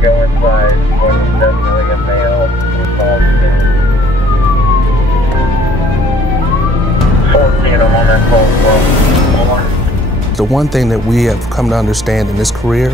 go inside. Was definitely a male involved in 14, I'm on that call. The one thing that we have come to understand in this career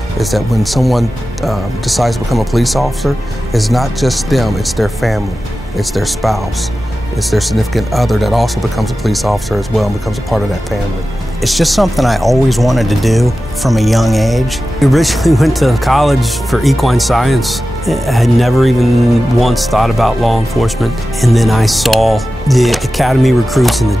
is that when someone um, decides to become a police officer, it's not just them, it's their family, it's their spouse, it's their significant other that also becomes a police officer as well and becomes a part of that family. It's just something I always wanted to do from a young age. I originally went to college for equine science. I had never even once thought about law enforcement. And then I saw the academy recruits and the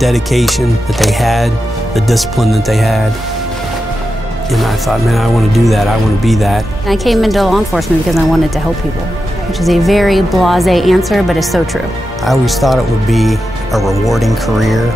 dedication that they had, the discipline that they had. And I thought, man, I want to do that. I want to be that. I came into law enforcement because I wanted to help people, which is a very blase answer, but it's so true. I always thought it would be a rewarding career.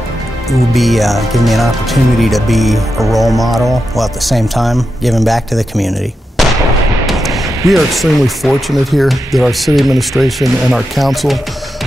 It would be uh, giving me an opportunity to be a role model while at the same time giving back to the community. We are extremely fortunate here that our city administration and our council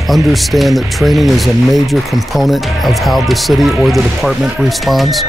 understand that training is a major component of how the city or the department responds.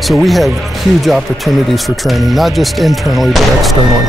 So we have huge opportunities for training, not just internally but externally.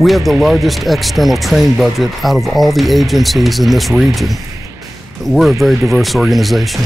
We have the largest external training budget out of all the agencies in this region. We're a very diverse organization.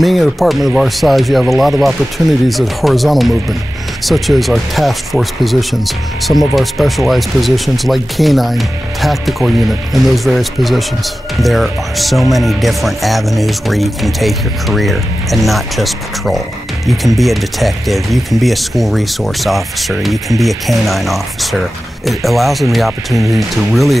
Being a department of our size, you have a lot of opportunities at horizontal movement, such as our task force positions, some of our specialized positions like canine, tactical unit, and those various positions. There are so many different avenues where you can take your career and not just patrol. You can be a detective, you can be a school resource officer, you can be a canine officer. It allows them the opportunity to really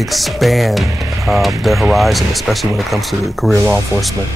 expand um, their horizon, especially when it comes to career law enforcement.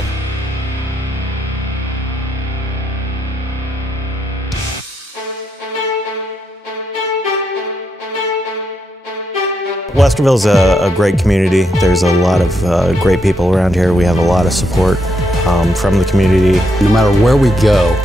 Westerville's a, a great community. There's a lot of uh, great people around here. We have a lot of support um, from the community. No matter where we go,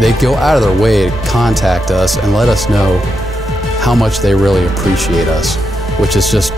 they go out of their way to contact us and let us know how much they really appreciate us, which is just,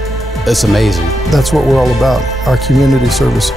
it's amazing. That's what we're all about, our community service.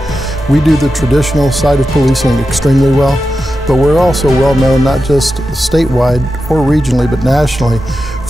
We do the traditional side of policing extremely well, but we're also well known not just statewide or regionally, but nationally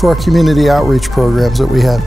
for our community outreach programs that we have.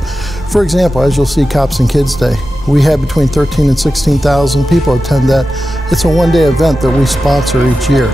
For example, as you'll see Cops and Kids Day, we have between 13 and 16,000 people attend that. It's a one-day event that we sponsor each year.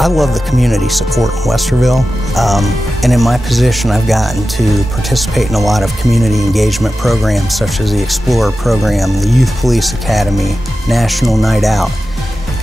I love the community support in Westerville, um, and in my position, I've gotten to participate in a lot of community engagement programs, such as the Explorer program, the Youth Police Academy, National Night Out,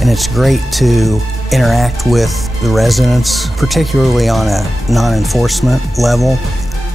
and it's great to interact with the residents, particularly on a non-enforcement level.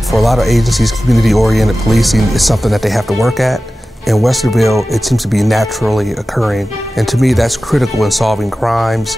For a lot of agencies, community-oriented policing is something that they have to work at. In Westerville, it seems to be naturally occurring, and to me, that's critical in solving crimes.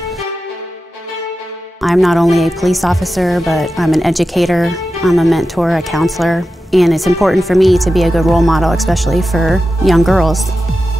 I'm not only a police officer, but I'm an educator, I'm a mentor, a counselor, and it's important for me to be a good role model, especially for young girls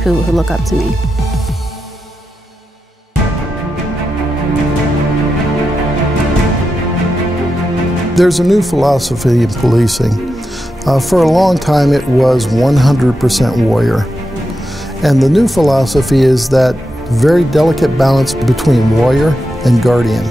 who, who look up to me. There's a new philosophy in policing. Uh, for a long time, it was 100% warrior. And the new philosophy is that very delicate balance between warrior and guardian.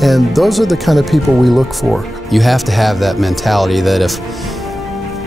And those are the kind of people we look for. You have to have that mentality that if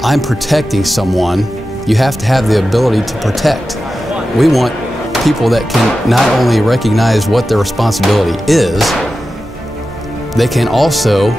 I'm protecting someone, you have to have the ability to protect. We want people that can not only recognize what their responsibility is, they can also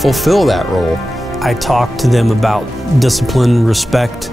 fulfill that role. I talk to them about discipline, respect,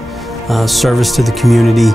uh, service to the community,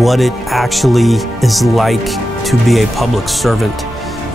what it actually is like to be a public servant,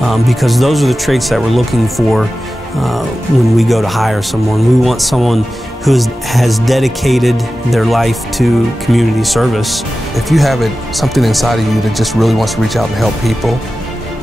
um, because those are the traits that we're looking for uh, when we go to hire someone. We want someone who has dedicated their life to community service. If you have it, something inside of you that just really wants to reach out and help people,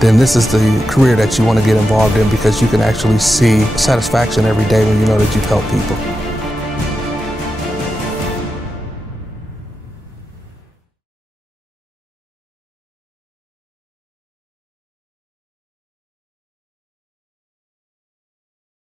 then this is the career that you want to get involved in because you can actually see satisfaction every day when you know that you've helped people.